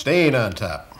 Staying on top,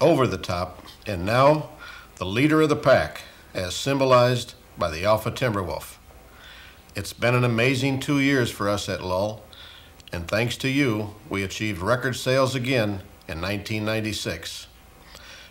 over the top, and now the leader of the pack, as symbolized by the Alpha Timberwolf. It's been an amazing two years for us at Lull, and thanks to you, we achieved record sales again in 1996.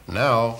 Now,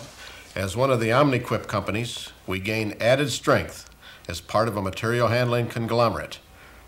as one of the OmniQuip companies, we gain added strength as part of a material handling conglomerate,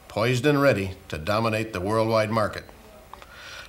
poised and ready to dominate the worldwide market.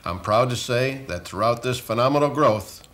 I'm proud to say that throughout this phenomenal growth,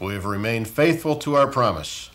we have remained faithful to our promise.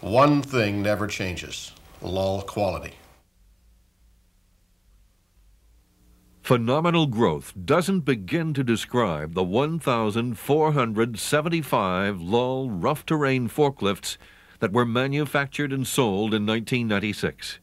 One thing never changes Lull quality. Phenomenal growth doesn't begin to describe the 1,475 Lull rough terrain forklifts that were manufactured and sold in 1996.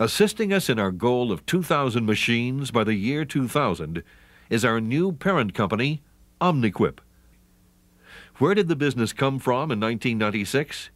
Assisting us in our goal of 2,000 machines by the year 2000 is our new parent company, OmniQuip. Where did the business come from in 1996?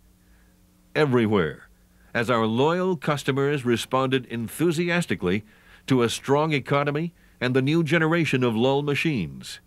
Everywhere, as our loyal customers responded enthusiastically to a strong economy and the new generation of Lull machines.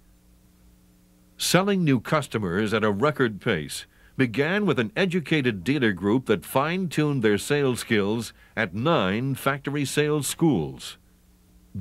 Selling new customers at a record pace began with an educated dealer group that fine-tuned their sales skills at nine factory sales schools.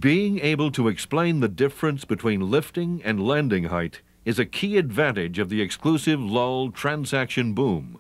Being able to explain the difference between lifting and landing height is a key advantage of the exclusive Lull transaction boom.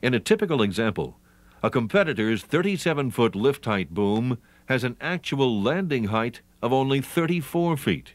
In a typical example, a competitor's 37-foot lift height boom has an actual landing height of only 34 feet.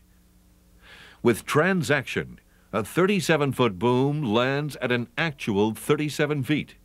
With transaction, a 37-foot boom lands at an actual 37 feet.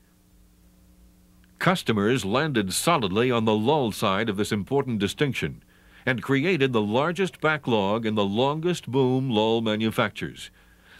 Customers landed solidly on the lull side of this important distinction and created the largest backlog in the longest boom lull manufacturers.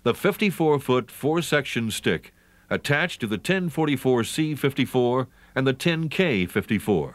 The 54-foot four-section stick attached to the 1044C54 and the 10K54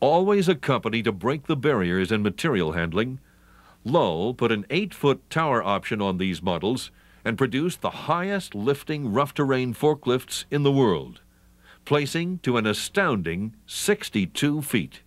always a company to break the barriers in material handling, Lull put an 8-foot tower option on these models and produced the highest lifting rough terrain forklifts in the world, placing to an astounding 62 feet.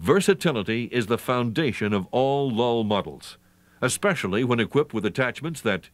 Versatility is the foundation of all Lull models, especially when equipped with attachments that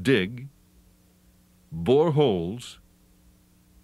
dig, bore holes,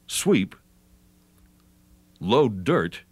sweep, load dirt,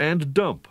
and dump.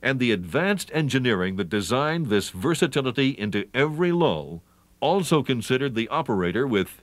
And the advanced engineering that designed this versatility into every lull also considered the operator with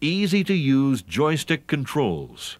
easy-to-use joystick controls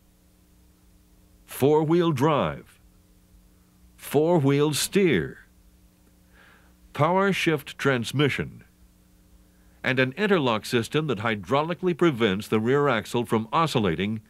four-wheel drive, four-wheel steer, power shift transmission, and an interlock system that hydraulically prevents the rear axle from oscillating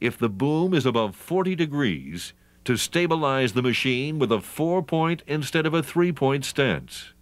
if the boom is above 40 degrees to stabilize the machine with a four-point instead of a three-point stance.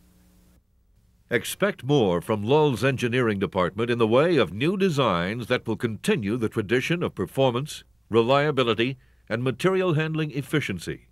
Expect more from Lull's engineering department in the way of new designs that will continue the tradition of performance, reliability, and material handling efficiency.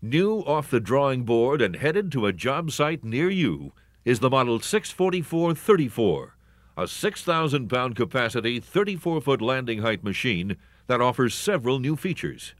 New off the drawing board and headed to a job site near you is the Model 644-34, a 6,000 pound capacity, 34 foot landing height machine that offers several new features.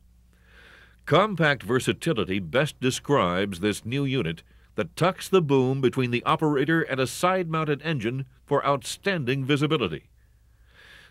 Compact versatility best describes this new unit that tucks the boom between the operator and a side mounted engine for outstanding visibility.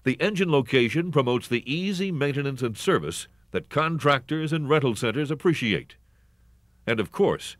The engine location promotes the easy maintenance and service that contractors and rental centers appreciate. And of course,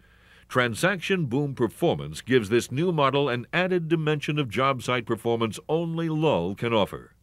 Transaction Boom Performance gives this new model an added dimension of job site performance only Lull can offer.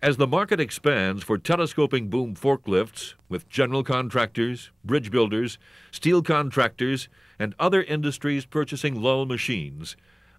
As the market expands for telescoping boom forklifts with general contractors, bridge builders, steel contractors, and other industries purchasing Lull machines,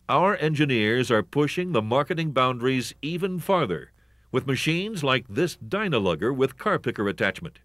our engineers are pushing the marketing boundaries even farther with machines like this Dynalugger with car picker attachment.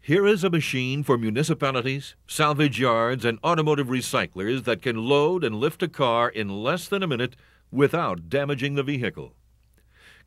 Here is a machine for municipalities, salvage yards, and automotive recyclers that can load and lift a car in less than a minute without damaging the vehicle.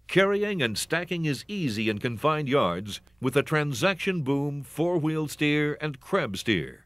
Carrying and stacking is easy in confined yards with a transaction boom four-wheel steer and crab steer.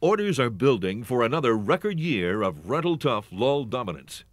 Orders are building for another record year of rental tough lull dominance.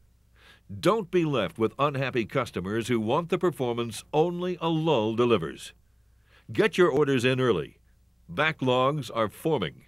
Don't be left with unhappy customers who want the performance only a lull delivers. Get your orders in early. Backlogs are forming.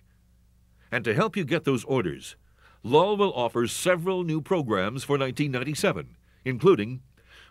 And to help you get those orders, Lull will offer several new programs for 1997 including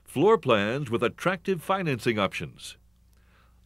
floor plans with attractive financing options,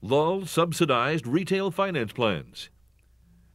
Lull subsidized retail finance plans,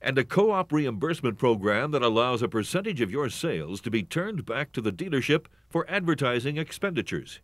and a co op reimbursement program that allows a percentage of your sales to be turned back to the dealership for advertising expenditures.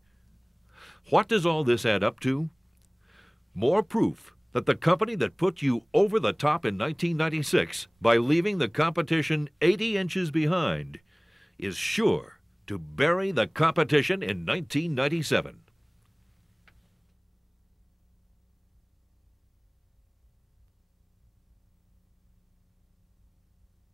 What does all this add up to? More proof that the company that put you over the top in 1996 by leaving the competition 80 inches behind is sure to bury the competition in 1997.